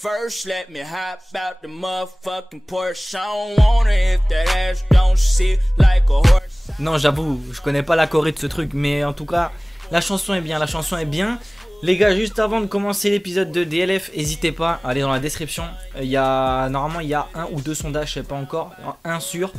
First, let me hop out the motherfucking Porsche. I don't if that ass don't sit like a horse. Non, j'avoue, je connais pas la choré de ce truc, mais en tout cas, la chanson est bien, la chanson est bien. Les gars, juste avant de commencer l'épisode de DLF, n'hésitez pas à aller dans la description. Il y a normalement il y a un ou deux sondages, je sais pas encore, un sûr.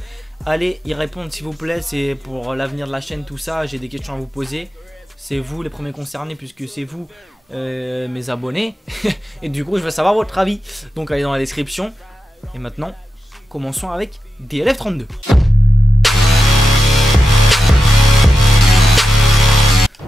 Allez y répondre s'il vous plaît, c'est pour l'avenir de la chaîne, tout ça. J'ai des questions à vous poser. C'est vous les premiers concernés puisque c'est vous euh, mes abonnés. et du coup, je veux savoir votre avis. Donc allez dans la description. Et maintenant, commençons avec DLF32.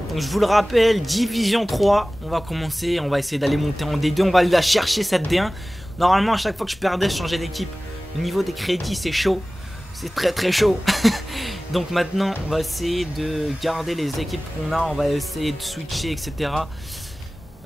Donc je vous le rappelle, Division 3, on va commencer, on va essayer d'aller monter en D2, on va aller la chercher cette D1. Normalement, à chaque fois que je perdais, je changeais d'équipe. Au niveau des crédits, c'est chaud. C'est très très chaud. Donc maintenant, on va essayer de garder les équipes qu'on a, on va essayer de switcher, etc.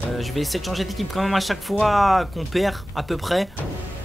Euh, je vais essayer de changer d'équipe quand même à chaque fois qu'on perd, à peu près.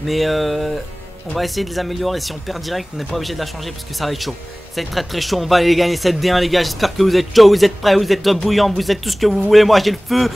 Mais euh, on va essayer de les améliorer. Si on perd direct, on n'est pas obligé de la changer parce que ça va être chaud. Ça va être très très chaud. On va aller gagner cette D1, les gars. J'espère que vous êtes chaud, vous êtes prêts, vous êtes bouillant, vous êtes tout ce que vous voulez. Moi, j'ai le feu.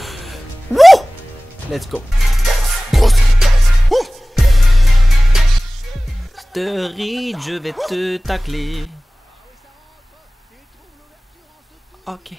Wouh Let's go. Story, je vais te tacler. Ok.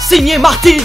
Signé Martins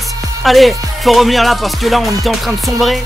Allez, faut revenir là parce que là on était en train de sombrer.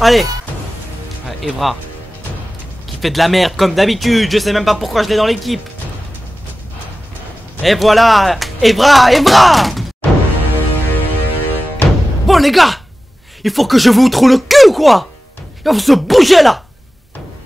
Allez. Evra. Qui fait de la merde comme d'habitude. Je sais même pas pourquoi je l'ai dans l'équipe. Et voilà Evra Evra Bon les gars Il faut que je vous trouve le cul ou quoi? Il faut se bouger là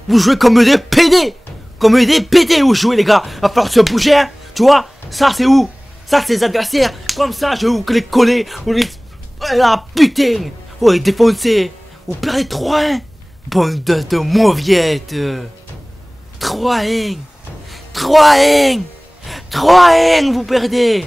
Vous jouez comme des PD Comme des PD vous jouez les gars Il va falloir se bouger hein Tu vois Ça c'est où? Ça, c'est les adversaires. Comme ça, je vais vous les coller. Vous les... Ah, putain. Vous les défoncer. Vous perdez 3-1. Bande de mauviettes. 3-1. 3-1. 3-1, vous perdez.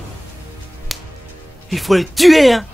Il faut les tuer, hein.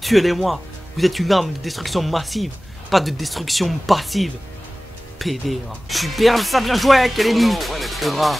Tuez-les moi. Vous êtes une arme de destruction massive. Pas de destruction passive. PD. Hein. Super, ça bien joué. Caca,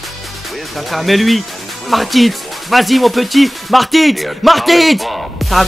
mais lui. Martins Vas-y mon petit Martins Martins.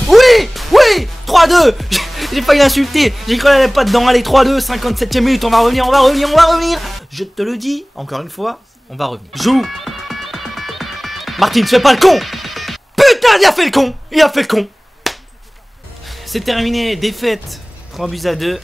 Oui Oui 3-2 J'ai failli l'insulter J'ai cru qu'elle pas dedans. Allez 3-2 57ème minute On va revenir On va revenir On va revenir. Je te le dis Encore une fois On va revenir. Joue. Martins fais pas le con. Putain il a fait le con Il a fait le con. C'est terminé Défaite 3 buts à 2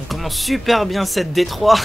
On commence super bien cette D3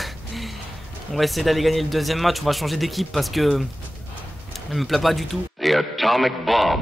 On va essayer d'aller gagner le deuxième match On va changer d'équipe parce que elle me plaît pas du tout. The atomic bomb.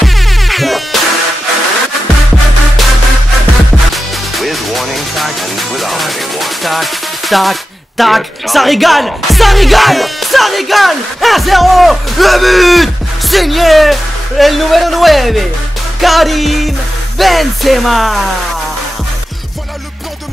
With warning and without any warning. Tac, tac, tac. Ça régale, ça régale, ça régale. 1-0. Le but signé le numéro 9. Karim Benzema.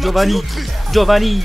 Giovanni, Giovanni,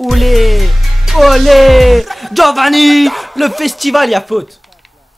Olé. Oulé. Olé Giovanni Le festival, y a faute.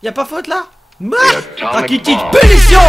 Y a pas faute là bah Rakitic, punition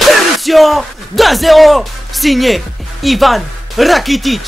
Punition 2-0 Signé Ivan Rakitic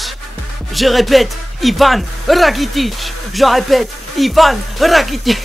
Je répète, Ivan Rakitic Je répète, Ivan Rakitic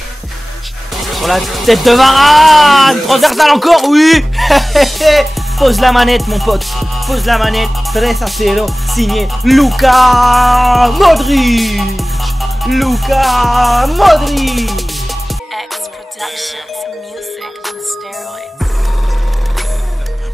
Sur la tête de Varane Transversal encore, oui Pose la manette, mon pote. Pose la manette. 3 à 0. Signé Luca Modric. Luca Modric.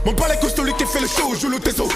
Mon palais costaud, lui qui fait le show, joue le teso.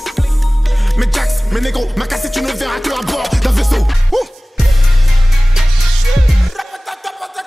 Mais Jax, mes négros, ma cassette, tu ne verras que à bord d'un vaisseau.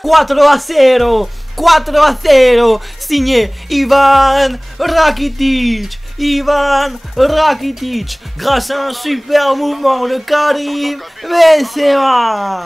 4 à 0 4 à 0 signé Ivan Rakitic Ivan Rakitic. Grâce à un super mouvement de Karim Benzema.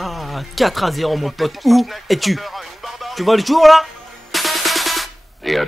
4 à 0 mon pote. Où es-tu? Tu vois le jour là? Et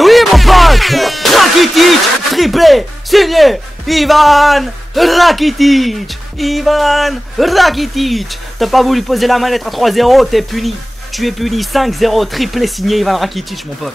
oui mon pote! Rakitic triplé signé Ivan Rakitic. Ivan Rakitic. T'as pas voulu poser la manette à 3-0, t'es puni tu es puni 5-0, triplé signé Ivan Rakitic mon pote.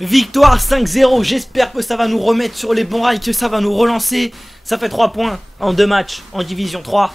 Victoire 5-0, j'espère que ça va nous remettre sur les bons rails, que ça va nous relancer. Ça fait 3 points en 2 matchs en Division 3.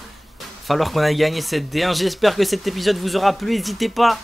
falloir qu'on aille gagner cette D1. J'espère que cet épisode vous aura plu. N'hésitez pas,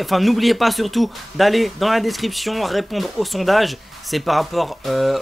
enfin n'oubliez pas surtout d'aller dans la description répondre au sondage. C'est par rapport euh,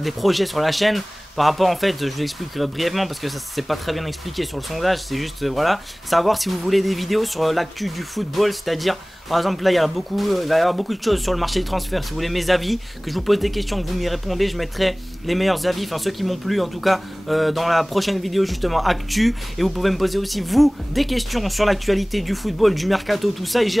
des projets sur la chaîne. Par rapport en fait, je vous explique brièvement parce que ça c'est pas très bien expliqué sur le sondage, c'est juste euh, voilà, savoir si vous voulez des vidéos sur euh, l'actu du football, c'est-à-dire par exemple là il y a beaucoup il va y avoir beaucoup de choses sur le marché des transferts, si vous voulez mes avis, que je vous pose des questions, que vous m'y répondez, je mettrai les meilleurs avis, enfin ceux qui m'ont plu en tout cas dans la prochaine vidéo justement actu. Et vous pouvez me poser aussi vous des questions sur l'actualité du football, du mercato, tout ça et j'y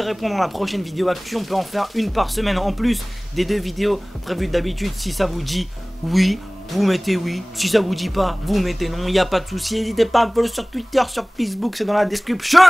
réponds dans la prochaine vidéo actu, on peut en faire une par semaine en plus des deux vidéos prévues d'habitude si ça vous dit oui vous mettez oui. Si ça vous dit pas, vous mettez non. Il a pas de souci. N'hésitez pas à me follow sur Twitter, sur Facebook, c'est dans la description.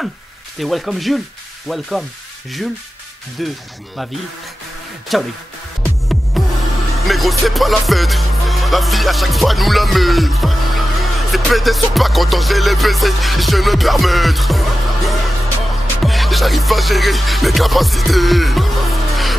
C'était welcome Jules. Welcome Jules de ma ville. Ciao les gars. Négro, c'est pas la fête. La vie à chaque fois nous la met. C'est pédés sont pas contents, j'ai les baisers. Je me permettre. J'arrive à gérer mes capacités.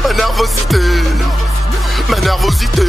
Ma nervosité. Ma nervosité.